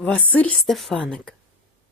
Василь Стефаник.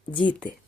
Діти.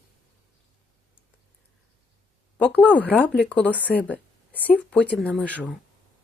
Поклав граблі коло себе, сів потім на межу,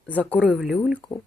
закурив люльку,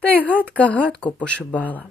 та й гадка гадко пошибала.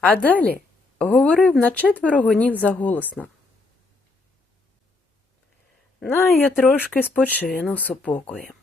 А далі говорив на четверо гонів заголосно. На, я трошки спочину супокоєм.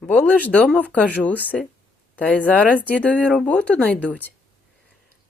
Були ж дома в кажуси, та й зараз дідові роботу найдуть.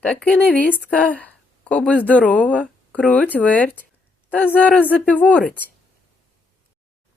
Таки невістка, коби здорова, круть верть, та зараз запіворить.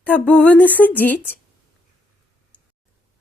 Та бо ви не сидіть.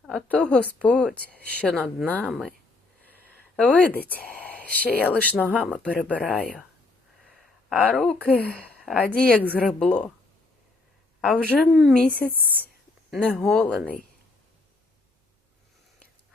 А то Господь, що над нами, видить, що я лиш ногами перебираю, а руки аді як згребло, а вже місяць не голений.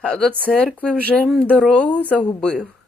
А до церкви вже дорогу загубив.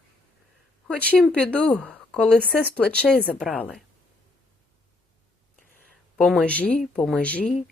Хочім піду, коли все з плечей забрали. По межі, по межі,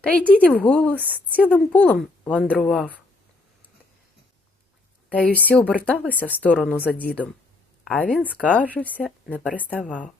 та й дідів голос цілим полем вандрував. Та й усі оберталися в сторону за дідом, а він скаржився, не переставав.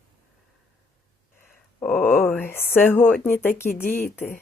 Ой, сьогодні такі діти,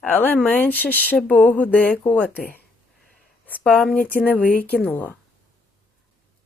але менше ще Богу декувати. З пам'яті не викинуло.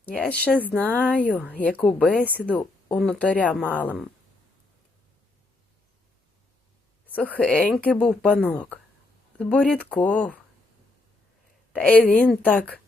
Я ще знаю, яку бесіду у нотаря малим. Сухенький був панок, з борідков. Та й він так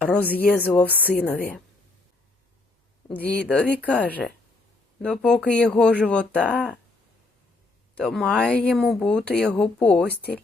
роз'єзував синові. Дідові каже, допоки його живота, то має йому бути його постіль.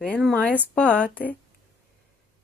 Він має спати,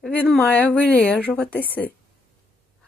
він має вилежуватися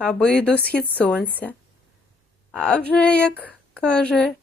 аби й до схід сонця. А вже, як каже,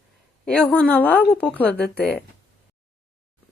його на лаву покладете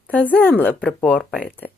та земле припорпаєте,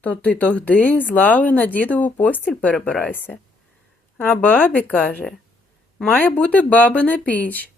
то ти тогди з лави на дідову постіль перебирайся. А бабі каже, має бути бабина піч.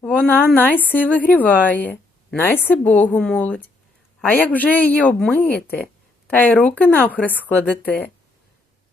Вона найси вигріває, найси Богу молить, а як вже її обмиєте, та й руки навхрест складете,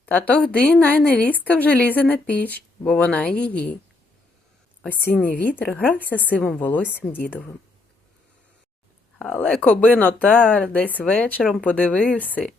та тогди най невістка вже лізе на піч, бо вона її. Осінній вітер грався сивим волоссям дідовим. Але коби нотар десь вечором подивився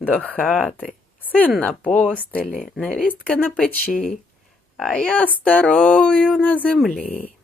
до хати, син на постелі, невістка на печі, а я старою на землі.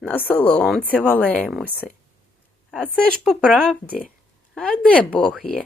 На соломці валемося. А це ж по правді, а де Бог є?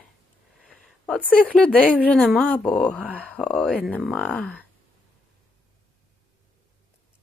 Оцих людей вже нема Бога, ой нема.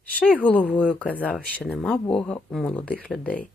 Ще й головою казав, що нема Бога у молодих людей.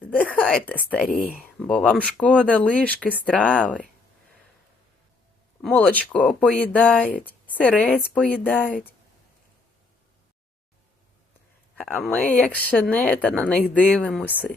Здихайте, старі, бо вам шкода лишки страви. Молочко поїдають, сирець поїдають. А ми, як шенета, на них дивимося.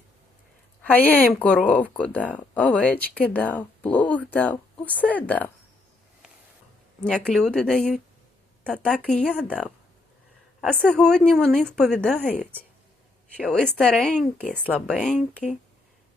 А я їм коровку дав, овечки дав, плуг дав, усе дав. Як люди дають, та так і я дав. А сьогодні вони вповідають, що ви старенькі, слабенькі,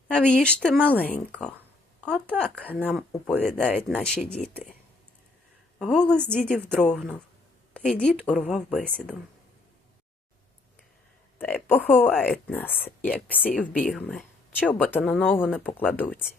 а в'їжте маленько. Отак нам уповідають наші діти. Голос дідів дрогнув, та й дід урвав бесіду. Та й поховають нас, як псів бігми чобота на ногу не покладуть.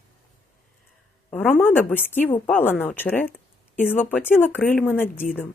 Громада бузьків упала на очерет і злопотіла крильми над дідом,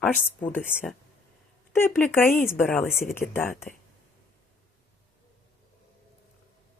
аж спудився. В теплі краї збиралися відлітати.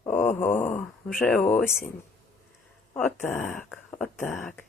Ого, вже осінь. Отак, отак.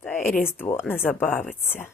Та й Різдво не забавиться.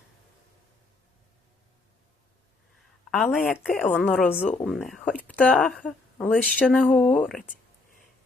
Але яке воно розумне, хоч птаха але що не говорить.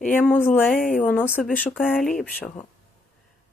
Йому зле, і воно собі шукає ліпшого.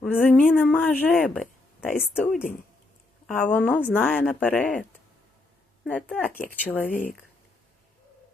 В зимі нема жеби, та й студінь, а воно знає наперед, не так, як чоловік.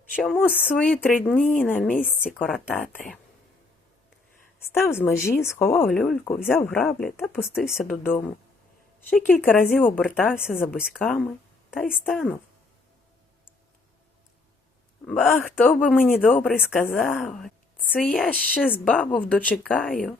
Чому свої три дні на місці коротати? Став з межі, сховав люльку, взяв граблі та пустився додому. Ще кілька разів обертався за бузьками та й станув. Ба хто би мені добре сказав, це я ще з бабов дочекаю,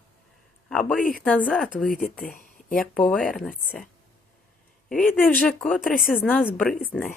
аби їх назад видіти, як повернеться. Відай вже котресь із нас бризне,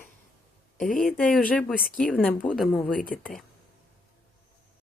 відай уже бузьків не будемо видіти.